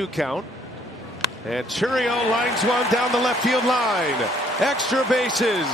two count. And Chourio lines one down the left field line. Extra bases.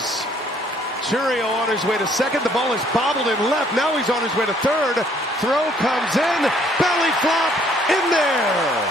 Chourio on his way to second. The ball is bobbled in left. Now he's on his way to third. Throw comes in. Belly flop in there.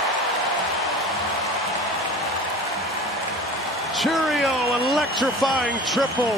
Chourio electrifying triple.